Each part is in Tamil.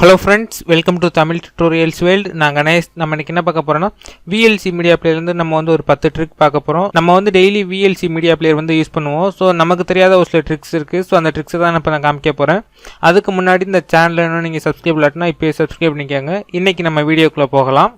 Hello friends welcome to Tamil tutorials world நான் கணேஷ். நம்ம இன்னைக்கு என்ன பார்க்க போகிறோம்னா விஎல்சி மீடியா பிளேயர்லேருந்து நம்ம வந்து ஒரு பத்து ட்ரிக் பார்க்க போகிறோம் நம்ம வந்து டெய்லி விஎல்சி மீடியா பிளேயர் வந்து யூஸ் பண்ணுவோம். ஸோ நமக்கு தெரியாத ஒரு சில ட்ரிக்ஸ் இருக்குது ஸோ அந்த ட்ரிக்ஸை தான் இப்போ நான் காமிக்க போகிறேன் அதுக்கு முன்னாடி இந்த சேனல் நீங்கள் சப்ஸ்கிரைப் இல்லாட்டினா இப்போயே சப்ஸ்கிரைப் பண்ணிக்கோங்க. இன்றைக்கி நம்ம வீடியோக்குள்ளே போகலாம்.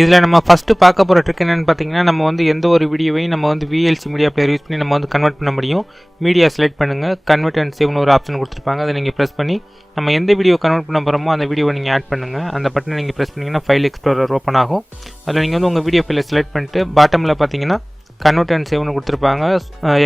இதில் நம்ம ஃபஸ்ட்டு பார்க்க போகிற ட்ரிக் என்னென்னு பார்த்தீங்கன்னா நம்ம வந்து எந்த ஒரு வீடியோவையும் நம்ம வந்து விஎல்சி மீடியா பிளேயர் யூஸ் பண்ணி நம்ம வந்து கன்வெர்ட் பண்ண முடியும். மீடியா செலக்ட் பண்ணுங்கள் கன்வெர்ட் அண்ட் சேவ்னு ஒரு ஆப்ஷன் கொடுத்துருப்பாங்க. அதை நீங்கள் ப்ரெஸ் பண்ணி நம்ம எந்த வீடியோ கன்வெர்ட் பண்ண போகிறோமோ அந்த வீடியோவை நீங்கள் ஆட் பண்ணுங்கள் அந்த பட்டனை நீங்கள் ப்ரெஸ் பண்ணிங்கன்னா ஃபைல் எக்ஸ்ப்ளோரர் ஓப்பன் ஆகும். அதில் நீங்கள் வந்து உங்கள் வீடியோ ஃபைலை செலக்ட் பண்ணிட்டு பாட்டமில் பார்த்தீங்கன்னா கன்வெர்ட் அண்ட் சேவ்னு கொடுத்துருப்பாங்க.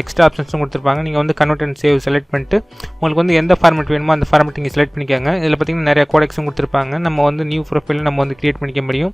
எக்ஸ்ட்ரா ஆப்ஷன்ஸும் கொடுத்துருப்பாங்க. நீங்கள் வந்து கன்வெர்ட் அண்ட் சேவ் செலக்ட் பண்ணிட்டு உங்களுக்கு வந்து எந்த ஃபார்மெட் வேணுமோ அந்த ஃபார்மெட் நீங்கள் செலக்ட் பண்ணிக்கோங்க. இதில் பார்த்தீங்கன்னா நிறைய கோடெக்ஸும் கொடுத்துருப்பாங்க. நம்ம வந்து நியூ ப்ரொஃபைல் நம்ம வந்து கிரியேட் பண்ணிக்க முடியும்.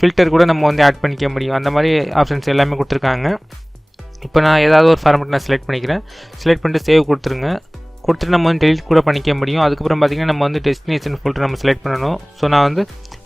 ஃபில்டர் கூட நம்ம வந்து ஆட் பண்ணிக்க முடியும். அந்த மாதிரி ஆப்ஷன்ஸ் எல்லாமே கொடுத்துருக்காங்க. இப்போ நான் ஏதாவது ஒரு ஃபார்மெட் நான் செலக்ட் பண்ணிக்கிறேன். செலக்ட் பண்ணிட்டு சேவ் கொடுத்துருங்க. கொடுத்துட்டு நம்ம வந்து டெலிட் கூட பண்ணிக்க முடியும். அதுக்கப்புறம் பார்த்திங்கன்னா நம்ம வந்து டெஸ்டினேஷன் ஃபோல்டர் நம்ம செலக்ட் பண்ணணும். ஸோ நான் வந்து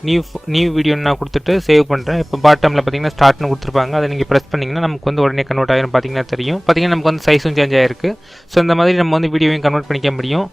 நியூ நியூ வீடியோன்னு நான் கொடுத்துட்டு சேவ் பண்ணுறேன் இப்போ பாட்டமில் பார்த்தீங்கன்னா ஸ்டார்ட்னு கொடுத்துருப்பாங்க. அதை நீங்கள் ப்ரெஸ் பண்ணிங்கன்னா நமக்கு வந்து உடனே கன்வெர்ட் ஆகிரும் பார்த்தீங்கன்னா தெரியும். பார்த்தீங்கன்னா நமக்கு வந்து சைஸும் சேஞ்ச் ஆகிருக்கு ஸோ இந்த மாதிரி நம்ம வந்து வீடியோவையும் கன்வெர்ட் பண்ணிக்க முடியும்.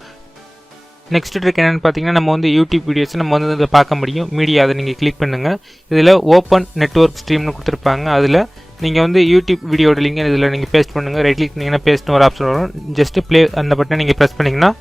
நெக்ஸ்ட் ட்ரிக் என்னென்னு பார்த்தீங்கன்னா நம்ம வந்து யூடியூப் வீடியோஸ் நம்ம வந்து இதில் பார்க்க முடியும். மீடியா அதை நீங்கள் கிளிக் பண்ணுங்கள் இதில் ஓப்பன் நெட்ஒர்க் ஸ்ட்ரீம்னு கொடுத்துருப்பாங்க. அதில் நீங்கள் வந்து யூடியூப் வீடியோட லிங்க் இதில் நீங்கள் பேஸ்ட் பண்ணுங்கள் ரைட் கிளிக் பண்ணிங்கன்னா பேஸ்ட்னு ஒரு ஆப்ஷன் வரும். ஜஸ்ட்டு ப்ளே அந்த பட்டனை நீங்கள் ப்ரெஸ் பண்ணிங்கன்னா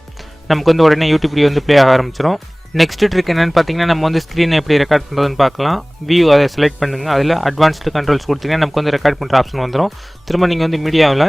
நமக்கு வந்து உடனே யூடியூப் வீடியோ வந்து ப்ளே ஆக ஆரம்பிச்சிடும் நெக்ஸ்ட் ட்ரிக் என்னென்னு பார்த்தீங்கன்னா நம்ம வந்து ஸ்க்ரீனை எப்படி ரெக்கார்ட் பண்ணுறதுன்னு பார்க்கலாம். வியூ அதை செலக்ட் பண்ணுங்கள் அதில் அட்வான்ஸ்டு கண்ட்ரோல்ஸ் கொடுத்தீங்கன்னா நமக்கு வந்து ரெக்கார்ட் பண்ணுற ஆப்ஷன் வந்துடும் திரும்ப நீங்கள் வந்து மீடியாவில்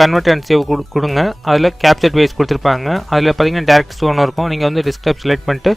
கன்வெர்ட் அண்ட் சேவ் கொடுங்க. அதில் கேப்சர் பேஸ் கொடுத்துருப்பாங்க. அதில் பார்த்தீங்கன்னா டேரக்ட் ஸ்டோன் இருக்கும். நீங்கள் வந்து டிஸ்கிரைப் செலக்ட் பண்ணிட்டு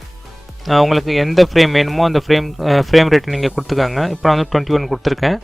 உங்களுக்கு எந்த ஃப்ரேம் வேணுமோ அந்த ஃப்ரேம் ஃப்ரேம் ரேட் நீங்கள் கொடுத்துக்காங்க. இப்போ நான் வந்து டுவெண்ட்டி ஒன் கொடுத்துருக்கேன்.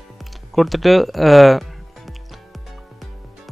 கொடுத்துட்டு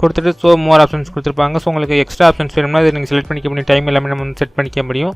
கொடுத்துட்டு ஸோ மோர் ஆப்ஷன்ஸ் கொடுத்துருப்பாங்க. ஸோ உங்களுக்கு எக்ஸ்ட்ரா ஆப்ஷன்ஸ் வேணும்னா இதை நீங்கள் செலக்ட் பண்ணிக்க முடியும். டைம் எல்லாமே நம்ம வந்து செட் பண்ணிக்க முடியும்.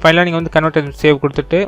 ஃபைலாக நீங்கள் வந்து கன்வெர்ட் சேவ் கொடுத்துட்டு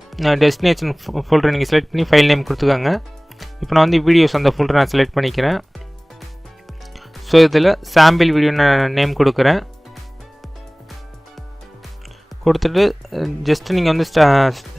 டெஸ்டினேஷன் ஃபோல்டர் நீங்கள் செலக்ட் பண்ணி ஃபைல் நேம் கொடுத்துக்காங்க. இப்போ நான் வந்து வீடியோஸ் அந்த ஃபோல்டர் நான் செலக்ட் பண்ணிக்கிறேன். ஸோ இதில் சாம்பிள் வீடியோ நான் நேம் கொடுக்குறேன். கொடுத்துட்டு ஜஸ்ட் நீங்கள் வந்து ஸ்டா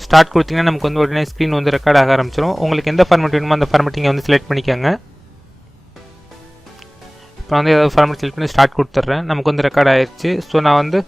ஸ்டார்ட் கொடுத்தீங்கன்னா நமக்கு வந்து உடனே ஸ்க்ரீன் வந்து ரெக்கார்ட் ஆக ஆரம்பிச்சிடும் உங்களுக்கு எந்த ஃபார்மெட் வேணுமோ அந்த ஃபார்மெட் நீங்கள் வந்து செலக்ட் பண்ணிக்கோங்க. இப்போ வந்து ஏதாவது ஃபார்மெட் செலக்ட் பண்ணி ஸ்டார்ட் கொடுத்துட்றேன். நமக்கு வந்து ரெக்கார்ட் ஆயிடுச்சு ஸோ நான் வந்து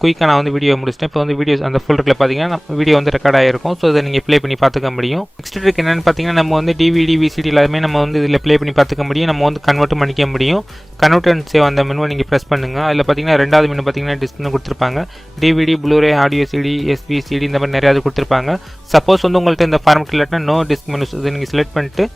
குயிக்காக நான் வந்து வீடியோ முடிச்சிட்டேன். இப்போ வந்து வீடியோ அந்த ஃபோல்டரில் பார்த்தீங்கன்னா வீடியோ வந்து ரெக்கார்ட் ஆகிருக்கும் ஸோ இதை நீங்கள் ப்ளே பண்ணி பார்த்துக்க முடியும். நெக்ஸ்ட் ட்ரிக் என்னென்னு பார்த்தீங்கன்னா நம்ம வந்து டிவிடி விசிடி எல்லாமே நம்ம வந்து இதில் ப்ளே பண்ணி பார்த்துக்க முடியும். நம்ம வந்து கன்வெர்ட்டும் பண்ணிக்க முடியும். கன்வெர்ட் அண்ட் சேவ் அந்த மெனுவை நீங்கள் ப்ரெஸ் பண்ணுங்கள் அதில் பார்த்தீங்கன்னா ரெண்டாவது மெனு பார்த்தீங்கன்னா டிஸ்க்னு கொடுத்துருப்பாங்க. DVD Blu ray audio CD SP CD இந்த மாதிரி நிறையா கொடுத்துருப்பாங்க. சப்போஸ் வந்து உங்கள்கிட்ட இந்த ஃபார்மெட் இல்லாட்டினா நோ டிஸ்க் மெனுஸ் இதை நீங்கள் செலக்ட் பண்ணிட்டு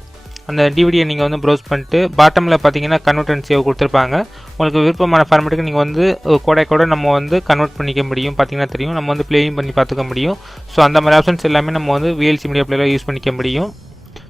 அந்த டிவிடியை நீங்கள் வந்து ப்ரௌஸ் பண்ணிட்டு பாட்டமில் பார்த்தீங்கன்னா கன்வெர்ட் அண்ட் சேவ் கொடுத்துருப்பாங்க. உங்களுக்கு விருப்பமான ஃபார்மேட்டுக்கு நீங்கள் வந்து கூட கூட நம்ம வந்து கன்வெர்ட் பண்ணிக்க முடியும். பார்த்தீங்கன்னா தெரியும். நம்ம வந்து ப்ளேயும் பண்ணி பார்த்துக்க முடியும். ஸோ அந்த மாதிரி ஆப்ஷன்ஸ் எல்லாமே நம்ம வந்து விஎல்சி மீடியா பிளேயரில் யூஸ் பண்ணிக்க முடியும்.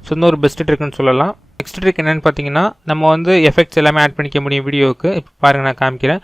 ஸோ இன்னொரு ஒரு பெஸ்ட் ட்ரிக்னு சொல்லலாம். நெக்ஸ்ட் ட்ரிக் என்னென்னு பார்த்தீங்கன்னா நம்ம வந்து எஃபெக்ட்ஸ் எல்லாமே ஆட் பண்ணிக்க முடியும் வீடியோவுக்கு இப்போ பாருங்கள் நான் காமிக்கிறேன்.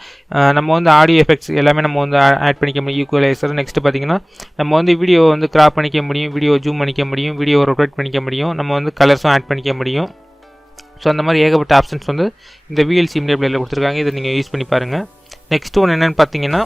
நம்ம வந்து ஆடியோ எஃபெக்ட்ஸ் எல்லாமே நம்ம வந்து ஆட் பண்ணிக்க முடியும் ஈக்குவலைசர் நெக்ஸ்ட் பார்த்தீங்கன்னா நம்ம வந்து வீடியோ வந்து கிராப் பண்ணிக்க முடியும் வீடியோ ஜூம் பண்ணிக்க முடியும் வீடியோ ரொட்டேட் பண்ணிக்க முடியும் நம்ம வந்து கலர்ஸும் ஆட் பண்ணிக்க முடியும். ஸோ அந்த மாதிரி ஏகப்பட்ட ஆப்ஷன்ஸ் வந்து இந்த விஎல்சி மீடியா பிளேயில் கொடுத்துருக்காங்க. இதை நீங்கள் யூஸ் பண்ணி பாருங்கள் நெக்ஸ்ட் ஒன்று என்னென்னு பார்த்தீங்கன்னா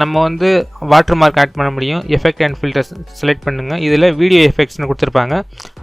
நம்ம வந்து வாட்டர் மார்க் ஆட் பண்ண முடியும். எஃபெக்ட் அண்ட் ஃபில்டர்ஸ் செலக்ட் பண்ணுங்கள் இதில் வீடியோ எஃபெக்ட்ஸ்னு கொடுத்துருப்பாங்க.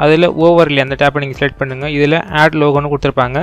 அதில் ஓவரில் அந்த டேப்பை நீங்கள் செலக்ட் பண்ணுங்கள் இதில் ஆட் லோகோன்னு கொடுத்துருப்பாங்க.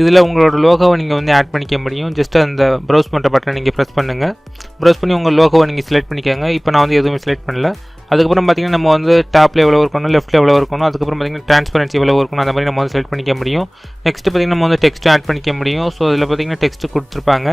இதில் உங்களோட லோகோவை நீங்கள் வந்து ஆட் பண்ணிக்க முடியும். ஜஸ்ட் அந்த ப்ரௌஸ் பண்ணுற பட்டனை நீங்கள் ப்ரெஸ் பண்ணுங்கள் ப்ரௌஸ் பண்ணி உங்கள் லோகோவை நீங்கள் செலக்ட் பண்ணிக்கோங்க. இப்போ நான் வந்து எதுவுமே செலக்ட் பண்ணல. அதுக்கப்புறம் பார்த்திங்கன்னா நம்ம வந்து டாப்பில் எவ்வளோ இருக்கணும் லெஃப்ட்டில் எவ்வளோ இருக்கணும் அதுக்கப்புறம் பார்த்திங்கன்னா ட்ரான்ஸ்பரன்சி எவ்வளோ இருக்கணும் அந்த மாதிரி நம்ம வந்து செலக்ட் பண்ணிக்க முடியும். நெக்ஸ்ட் பார்த்திங்கன்னா நம்ம வந்து டெக்ஸ்ட் ஆட் பண்ணிக்க முடியும். ஸோ இதில் பார்த்திங்கன்னா டெக்ஸ்ட் கொடுத்துருப்பாங்க.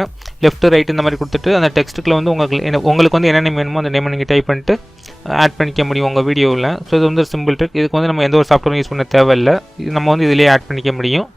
லெஃப்ட் ரைட் இந்த மாதிரி கொடுத்துட்டு அந்த டெக்ஸ்ட்டுக்குள்ள வந்து உங்களுக்கு உங்களுக்கு வந்து என்னென்ன வேணுமோ அந்த நேம் நீங்கள் டைப் பண்ணிட்டு ஆட் பண்ணிக்க முடியும் உங்கள் வீடியோவில் ஸோ இது வந்து ஒரு சிம்பிள் ட்ரிக் இதுக்கு வந்து நம்ம எந்த ஒரு சாஃப்ட்வேரும் யூஸ் பண்ண தேவையில்லை. இது நம்ம வந்து இதிலேயே ஆட் பண்ணிக்க முடியும்.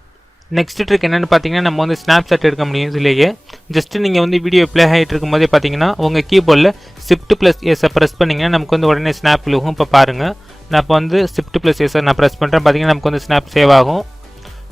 நெக்ஸ்ட் ட்ரிக் என்னென்னு பார்த்தீங்கன்னா நம்ம வந்து ஸ்னாப் ஷாட் எடுக்க முடியும் இதுலேயே. ஜஸ்ட்டு நீங்கள் வந்து வீடியோ ப்ளே ஆகிட்டு இருக்கும்போதே பார்த்தீங்கன்னா உங்கள் கீபோர்டில் ஷிஃப்ட் ப்ளஸ் எஸை ப்ரெஸ் பண்ணிங்கன்னா நமக்கு வந்து உடனே ஸ்னாப் விழுகும். இப்போ பாருங்கள் நான் இப்போ வந்து ஷிஃப்ட் ப்ளஸ் எஸ்ஸை நான் ப்ரெஸ் பண்ணுறேன் பார்த்தீங்கன்னா நமக்கு வந்து ஸ்னாப் சேவ் ஆகும்.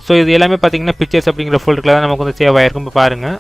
ஸோ இது எல்லாமே பார்த்தீங்கன்னா பிக்சர்ஸ் அப்படிங்கிற ஃபோல்டரில் தான் நமக்கு வந்து சேவ் ஆகிருக்கும் இப்போ பாருங்கள்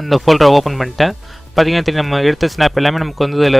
அந்த ஃபோல்டரை ஓப்பன் பண்ணிட்டேன். பார்த்தீங்கன்னா தெரியும் நம்ம எடுத்த ஸ்னாப் எல்லாமே நமக்கு வந்து இதில்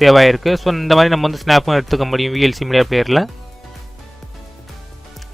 சேவ் ஆகிருக்கு ஸோ இந்த மாதிரி நம்ம வந்து ஸ்னாப்பும் எடுத்துக்க முடியும். விஎல்சி மீடியா பிளேயரில்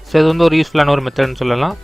ஸோ இது வந்து ஒரு யூஸ்ஃபுல்லான ஒரு மெத்தட்னு சொல்லலாம்.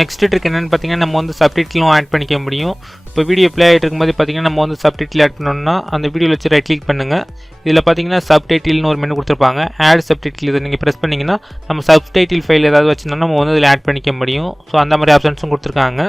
நெக்ஸ்ட் ட்ரிக் என்னென்னு பார்த்தீங்கன்னா நம்ம வந்து சப்டைட்டிலும் ஆட் பண்ணிக்க முடியும். இப்போ வீடியோ ப்ளே ஆகிட்டு இருக்கும்போது பார்த்தீங்கன்னா நம்ம வந்து சப்டைட்டில் ஆட் பண்ணோம்னா அந்த வீடியோவில் வச்சு ரைட் கிளிக் பண்ணுங்கள் இதில் பார்த்தீங்கன்னா சப்டைட்டில்னு ஒரு மெனு கொடுத்துருப்பாங்க. ஆட் சப்டைட்டில் இதை நீங்கள் ப்ரெஸ் பண்ணிங்கன்னா நம்ம சப்டைட்டில் ஃபைல் ஏதாவது வச்சுருந்தோம்னா நம்ம வந்து இதில் ஆட் பண்ணிக்க முடியும். ஸோ அந்த மாதிரி ஆப்ஷன்ஸும் கொடுத்துருக்காங்க.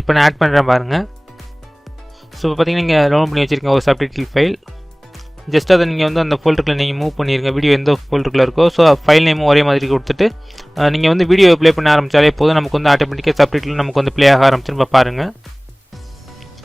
இப்போ நான் ஆட் பண்ணுறேன் பாருங்கள் ஸோ இப்போ பார்த்தீங்கன்னா நீங்கள் டவுன்லோட் பண்ணி வச்சுருக்கேன் ஒரு சப்டைட்டில் ஃபைல் ஜஸ்ட் அதை நீங்கள் வந்து அந்த ஃபோல்டருக்குள்ள நீங்கள் மூவ் பண்ணிடுங்க வீடியோ எந்த ஃபோல்டருக்குள்ள இருக்கோ. ஸோ ஃபைல் நேமும் ஒரே மாதிரி கொடுத்துட்டு நீங்கள் வந்து வீடியோ ப்ளே பண்ண ஆரம்பித்தாலே போதும். நமக்கு வந்து ஆட்டோமேட்டிக்காக சப்டைட்டில் நமக்கு வந்து ப்ளே ஆக ஆரம்பிச்சுன்னு பாருங்கள்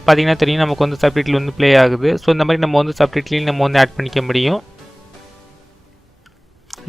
பார்த்தீங்கன்னா தெரியும் நமக்கு வந்து சப்டைட்டில் வந்து ப்ளே ஆகுது. ஸோ இந்த மாதிரி நம்ம வந்து சப்டைட்டிலையும் நம்ம வந்து ஆட் பண்ணிக்க முடியும்.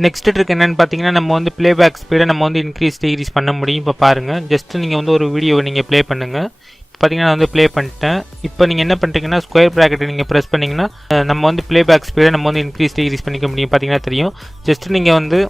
நெக்ஸ்ட் ட்ரிக் என்னென்னு பார்த்தீங்கன்னா நம்ம வந்து ப்ளேபேக் ஸ்பீடை நம்ம வந்து இன்க்ரீஸ் டிக்ரீஸ் பண்ண முடியும். இப்போ பாருங்கள் ஜஸ்ட் நீங்கள் வந்து ஒரு வீடியோவை நீங்கள் ப்ளே பண்ணுங்கள் பார்த்தீங்கன்னா நான் வந்து ப்ளே பண்ணிட்டேன். இப்போ நீங்கள் என்ன பண்ணுறீங்கன்னா ஸ்கொயர் ப்ராக்கெட்டை நீங்கள் ப்ரெஸ் பண்ணிங்கன்னா நம்ம வந்து ப்ளேபேக் ஸ்பீடை நம்ம வந்து இன்க்ரீஸ் டிக்ரீஸ் பண்ணிக்க முடியும் பார்த்தீங்கன்னா தெரியும். ஜஸ்ட் நீங்கள் வந்து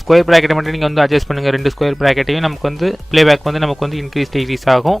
ஸ்கொயர் ப்ராக்கெட்டை மட்டும் நீங்கள் வந்து அட்ஜஸ்ட் பண்ணுங்கள் ரெண்டு ஸ்கொயர் ப்ராக்கெட்டையும் நமக்கு வந்து ப்ளேபேக் வந்து நமக்கு வந்து இன்க்ரீஸ் டிக்ரீஸ் ஆகும்.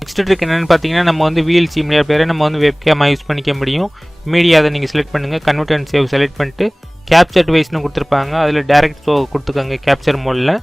நெக்ஸ்ட் ட்ரிக் என்னென்னு பார்த்தீங்கன்னா நம்ம வந்து வீல் மீடியா பேரை நம்ம வந்து வெப் கேமாக யூஸ் பண்ணிக்க முடியும். மீடியா அதை நீங்கள் செலக்ட் பண்ணுங்கள் கன்வெர்ட் அண்ட் சேவ் செலக்ட் பண்ணிட்டு கேப்சர் டிவைஸ்னு கொடுத்துருப்பாங்க. அதில் டேரக்ட் ஷோ கொடுத்துக்கோங்க கேப்சர் மோடில்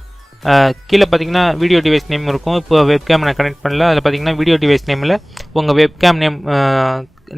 கீழே பார்த்தீங்கன்னா வீடியோ டிவைஸ் நேம் இருக்கும். இப்போ வெப்கேம் நான் கனெக்ட் பண்ணல. அதில் பார்த்தீங்கன்னா வீடியோ டிவைஸ் நேமில் உங்கள் வெப்கேம் நேம்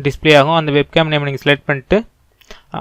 டிஸ்பிளே ஆகும். அந்த வெப்கேம் நேம் நீங்கள் செலக்ட் பண்ணிட்டு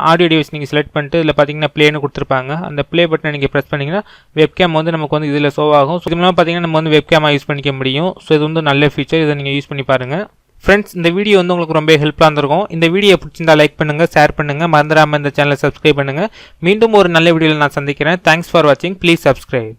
ஆடியோ டிவைஸ் நீங்கள் செலக்ட் பண்ணிட்டு இதில் பார்த்தீங்கன்னா ப்ளேன்னு கொடுத்துருப்பாங்க. அந்த ப்ளே பட்டனை நீங்கள் ப்ரெஸ் பண்ணிங்கன்னா வெப்கேம் வந்து நமக்கு வந்து இதில் ஷோ ஆகும். ஸோ இது மூலமாக பார்த்தீங்கன்னா நம்ம வந்து வெப்கேமாக யூஸ் பண்ணிக்க முடியும். ஸோ இது வந்து நல்ல ஃபீச்சர் இதை நீங்கள் யூஸ் பண்ணி பாருங்கள் ஃப்ரெண்ட்ஸ் இந்த வீடியோ வந்து உங்களுக்கு ரொம்ப ஹெல்ப்ஃபுல்லாக இருந்திருக்கும். இந்த வீடியோ பிடிச்சிருந்தா லைக் பண்ணுங்கள் ஷேர் பண்ணுங்கள் மறந்துடாமல் இந்த சேனலை சப்ஸ்கிரைப் பண்ணுங்கள் மீண்டும் ஒரு நல்ல வீடியோவில் நான் சந்திக்கிறேன். தேங்க்ஸ் ஃபார் வாட்சிங் ப்ளீஸ் சப்ஸ்கிரைப்